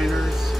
miners.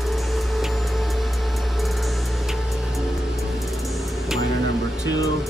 Miner number two.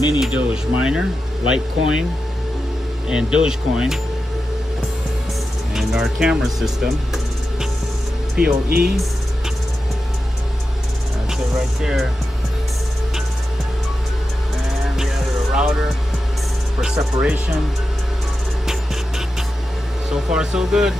Mini Doge miner, Litecoin and Dogecoin. And our camera system, PoE. That's it right there. And we added a router for separation. So far so good.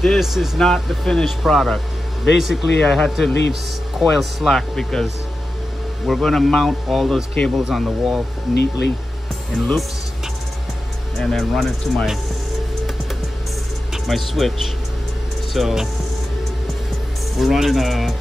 This is not the finished product. Basically I had to leave coil slack because we're going to mount all those cables on the wall neatly in loops and then run it to my my switch so we're running a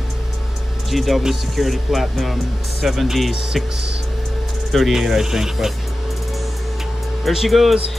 GW Security Platinum 7638 I think but there she goes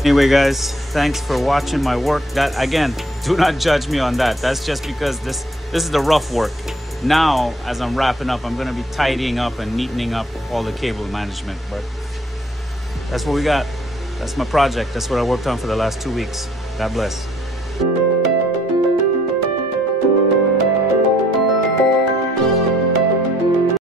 anyway guys thanks for watching my work. That again do not judge me on that. That's just because this this is the rough work. Now as I'm wrapping up I'm gonna be tidying up and neatening up all the cable management but that's what we got. That's my project. That's what I worked on for the last two weeks. God bless